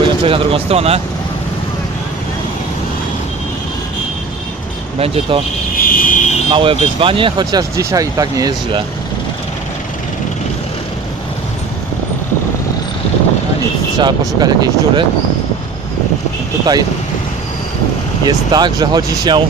przejść na drugą stronę. Będzie to małe wyzwanie, chociaż dzisiaj i tak nie jest źle. No nic, trzeba poszukać jakiejś dziury. Tutaj jest tak, że chodzi się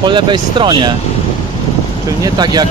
po lewej stronie. Czyli nie tak jak.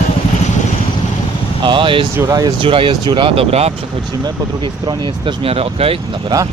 O, jest dziura, jest dziura, jest dziura. Dobra, przechodzimy. Po drugiej stronie jest też w miarę ok. Dobra.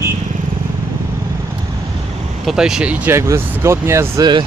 Tutaj się idzie jakby zgodnie z,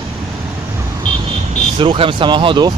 z ruchem samochodów.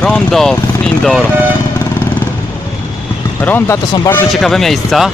Rondo indoor. Ronda to są bardzo ciekawe miejsca.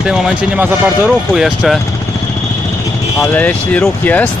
W tym momencie nie ma za bardzo ruchu jeszcze, ale jeśli ruch jest,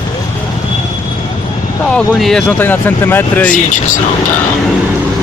to ogólnie jeżdżą tutaj na centymetry i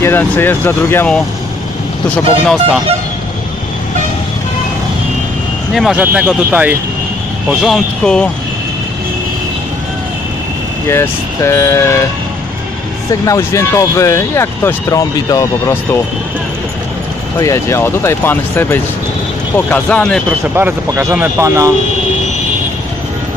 jeden przejeżdża drugiemu tuż obok nosa. Nie ma żadnego tutaj porządku. Jest e, sygnał dźwiękowy. Jak ktoś trąbi, to po prostu to jedzie. O, tutaj pan chce być pokazany. Proszę bardzo, pokażemy pana.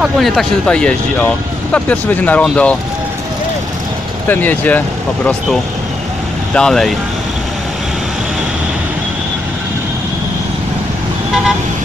Ogólnie tak się tutaj jeździ. O, kto pierwszy będzie na rondo, ten jedzie po prostu dalej.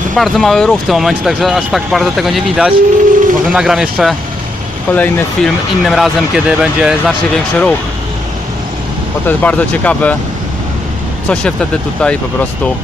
Jest bardzo mały ruch w tym momencie, także aż tak bardzo tego nie widać. Może nagram jeszcze kolejny film innym razem, kiedy będzie znacznie większy ruch. Bo to jest bardzo ciekawe, co się wtedy tutaj po prostu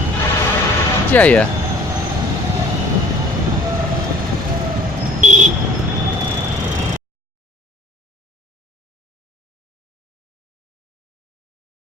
dzieje.